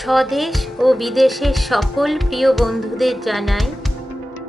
স্বদেশ ও বিদেশের সকল প্রিয় বন্ধুদের জানাই,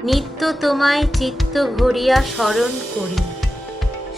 নিত্য তোমায় চিত্ত ভরিয়া স্মরণ করি।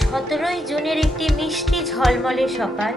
সতেরোই জুনের একটি মিষ্টি ঝলমলে সকাল।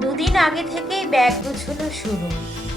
দুদিন আগে থেকেই ব্যাগ গুছানো শুরু।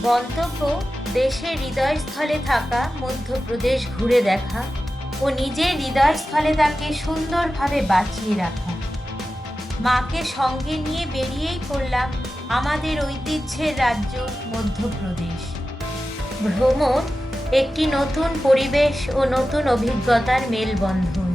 গন্তব্য, দেশের হৃদয়স্থলে থাকা, মধ্যপ্রদেশ ঘুরে দেখা ও নিজের হৃদয়স্থলে তাকে সুন্দরভাবে বাঁচিয়ে রাখা। মাকে সঙ্গে নিয়ে বেরিয়েই পড়লাম আমাদের ঐতিহ্যের রাজ্য মধ্যপ্রদেশ। ভ্রমণ একটি নতুন পরিবেশ ও নতুন অভিজ্ঞতার মেলবন্ধন।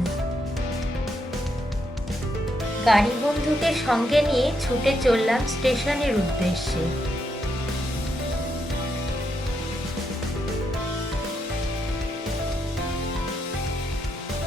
গাড়ি বন্ধুকে সঙ্গে নিয়ে ছুটে চললাম স্টেশনের উদ্দেশ্যে।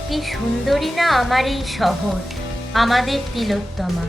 কি সুন্দরী না আমার এই শহর, আমাদের তিলোত্তমা।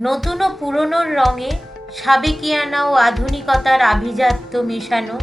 নতুন ও পুরনোর রঙে সাবেকিয়ানা ও আধুনিকতার আভিজাত্য মেশানো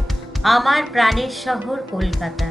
আমার প্রাণের শহর কলকাতা।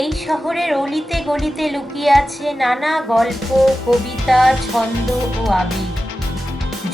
এই শহরের অলিতে গলিতে লুকিয়ে আছে নানা গল্প, কবিতা, ছন্দ ও আবেগ।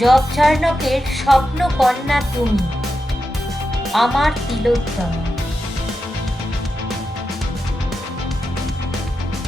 জব চার্নকের স্বপ্ন কন্যা তুমি, আমার তিলোত্তমা।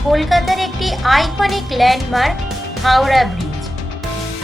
কলকাতার একটি iconic landmark Howrah bridge.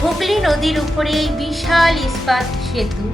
Hooghly নদীর উপরে এই বিশাল ইস্পাত সেতু,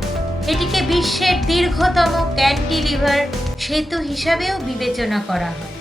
এটিকে বিশ্বের দীর্ঘতম ক্যান্টিলিভার সেতু হিসাবেও বিবেচনা করা হয়।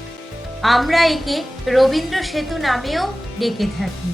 আমরা একে রবীন্দ্র সেতু নামেও ডেকে থাকি।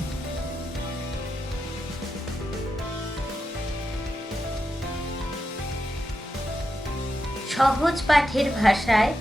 সহজ পাঠের ভাষায়,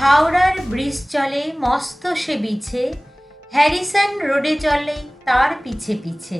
হাওড়ার ব্রিজ চলে মস্ত সে বিছে হ্যারিসন রোডে চলে তার পিছে পিছে।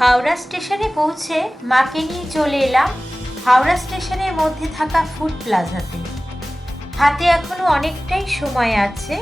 হাওড়া স্টেশনে পৌঁছে মাকে নিয়ে চলে এলাম হাওড়া স্টেশনের মধ্যে থাকা ফুড প্লাজাতে। হাতে এখনও অনেকটাই সময় আছে,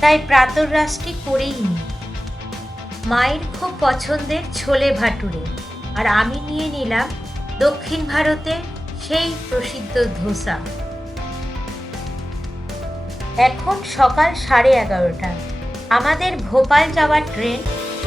তাই প্রাতরাশটি করেই নিই মায়ের খুব পছন্দের ছোলে ভাটুরে, আর আমি নিয়ে নিলাম দক্ষিণ ভারতের সেই প্রসিদ্ধ ধোসা। এখন সকাল সাড়ে এগারোটা। আমাদের ভোপাল যাওয়ার ট্রেন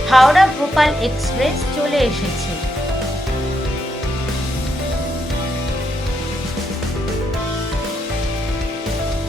হাওড়া ভোপাল এক্সপ্রেস চলে এসেছে।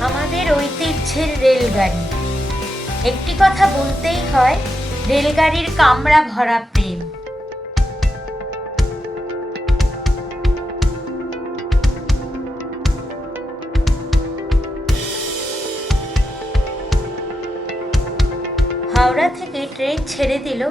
আমাদের ঐতিহ্যের রেলগাড়ি। একটি কথা বলতেই হয়, রেলগাড়ির কামড়া ভরা প্রেম। হাওড়া থেকে ট্রেন ছেড়ে দিল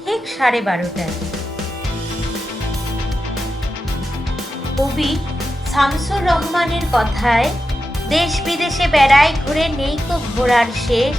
ঠিক সাড়ে বারোটায়। কবি শামসুর রহমানের কথায়, দেশ বিদেশে বেড়ায় ঘুরে নেই তো ঘোরার শেষ।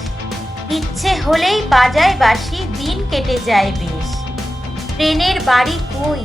ইচ্ছে হলেই বাজায় বাসি দিন কেটে যায় বেশ। ট্রেনের বাড়ি কই?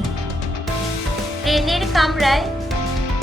ট্রেনের কামরায়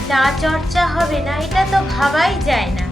চা চর্চা হবে না, এটা তো ভাবাই যায় না।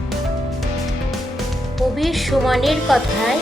কবির সুমনের কথায়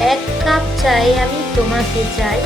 এক কাপ চাই আমি তোমাকে চাই,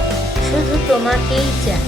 শুধু তোমাকেই চাই।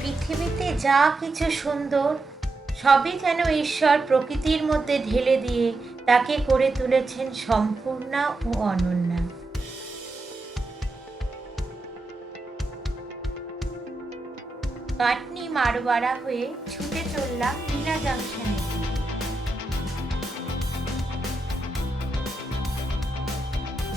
পৃথিবীতে যা কিছু সুন্দর, সবই যেন ঈশ্বর প্রকৃতির মধ্যে ঢেলে দিয়ে তাকে করে তুলেছেন সম্পূর্ণা ও অনন্যা। কাটনি মারোয়াড়া হয়ে ছুটে চললাম বিনা জাংশনে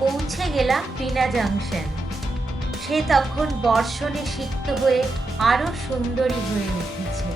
পৌঁছে গেলাম বিনা জাংশন সে তখন বর্ষণে সিক্ত হয়ে আরও সুন্দরী হয়ে উঠেছে।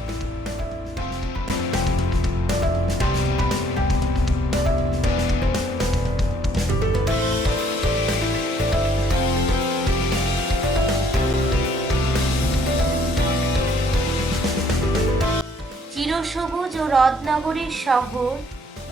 চিরসবুজ ও রত্নগরীর শহর।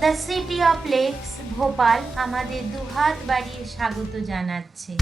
The city of lakes Bhopal, আমাদের দুহাত বাড়িয়ে স্বাগত জানাচ্ছে।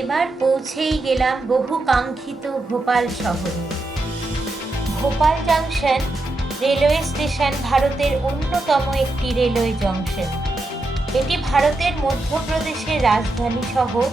এবার পৌঁছেই গেলাম বহু কাঙ্ক্ষিত ভোপাল শহরে। ভোপাল জাংশন রেলওয়ে স্টেশন ভারতের অন্যতম একটি রেলওয়ে জংশন। এটি ভারতের মধ্যপ্রদেশের রাজধানী শহর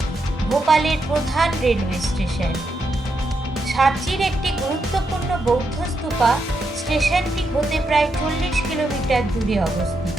ভোপালের প্রধান রেলওয়ে স্টেশন। সাঁচির একটি গুরুত্বপূর্ণ বৌদ্ধ স্তূপা স্টেশনটি হতে প্রায় চল্লিশ কিলোমিটার দূরে অবস্থিত।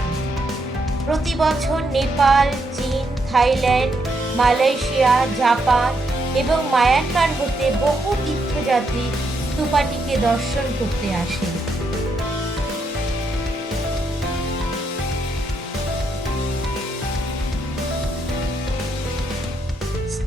প্রতি বছর নেপাল, চীন, থাইল্যান্ড, মালয়েশিয়া, জাপান এবং মায়ানমার হতে বহু তীর্থযাত্রী স্তূপাটিকে দর্শন করতে আসেন।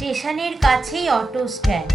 স্টেশনের কাছেই অটো স্ট্যান্ড।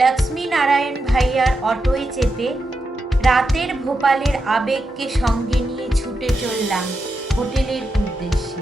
লক্ষ্মী নারায়ণ ভাইয়ার অটোয় চেপে রাতের ভোপালের আবেগকে সঙ্গে নিয়ে ছুটে চললাম হোটেলের উদ্দেশ্যে।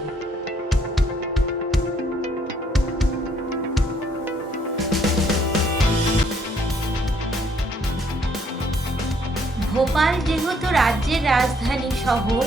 ভোপাল যেহেতু রাজ্যের রাজধানী শহর,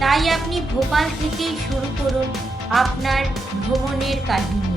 তাই আপনি ভোপাল থেকেই শুরু করুন আপনার ভ্রমণের কাহিনী।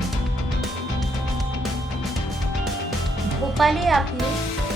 ভোপালে আপনি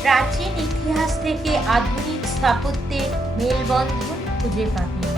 প্রাচীন ইতিহাস থেকে আধুনিক স্থাপত্যের মেলবন্ধন খুঁজে পাবেন।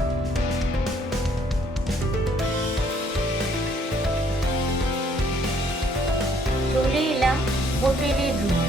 চলে এলাম হোটেলের রুমে।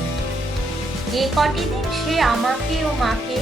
এ কটি দিন সে আমাকে ও মাকে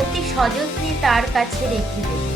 অতি সযত্নে তার কাছে রেখে দেবে।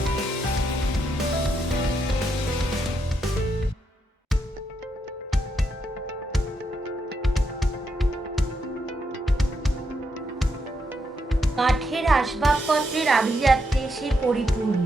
কাঠের আসবাবপত্রের আভিজাত্যে সে পরিপূর্ণ।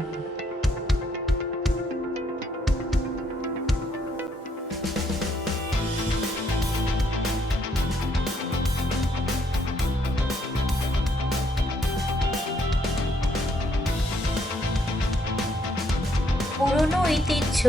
পুরনো ঐতিহ্য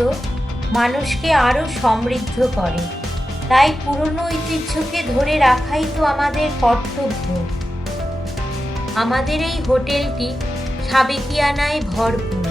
মানুষকে আরও সমৃদ্ধ করে। তাই পুরনো ঐতিহ্যকে ধরে রাখাই তো আমাদের কর্তব্য। আমাদের এই হোটেলটি সাবেকিয়ানায় ভরপুর।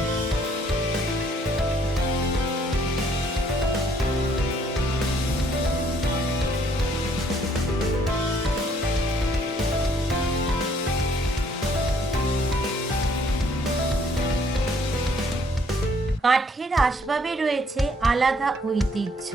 কাঠের আসবাবে রয়েছে আলাদা ঐতিহ্য।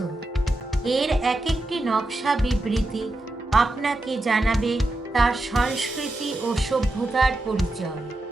এর এক একটি নকশা বিবৃতি আপনাকে জানাবে তার সংস্কৃতি ও সভ্যতার পরিচয়।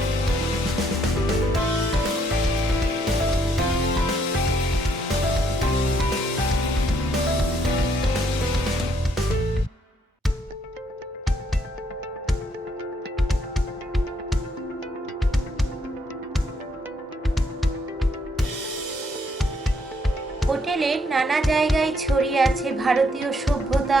হোটেলের নানা জায়গায় ছড়িয়ে আছে ভারতীয় সভ্যতা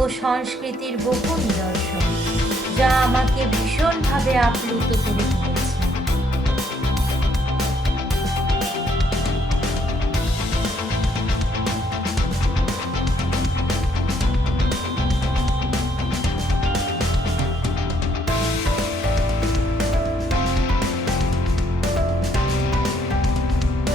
ও সংস্কৃতির বহু নিদর্শন, যা আমাকে ভীষণভাবে আপ্লুত করে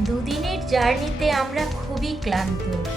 দুদিনের জার্নিতে আমরা খুবই ক্লান্ত।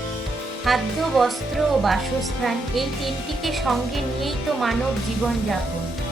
খাদ্য, বস্ত্র ও বাসস্থান এই তিনটিকে সঙ্গে নিয়েই তো মানব জীবনযাপন।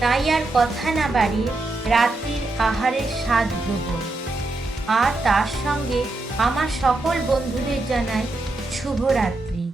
তাই আর কথা না বাড়িয়ে রাত্রির আহারের স্বাদ গ্রহণ। আর তার সঙ্গে আমার সকল বন্ধুদের জানাই শুভরাত্রি।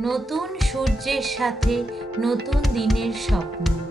নতুন সূর্যের সাথে নতুন দিনের স্বপ্ন।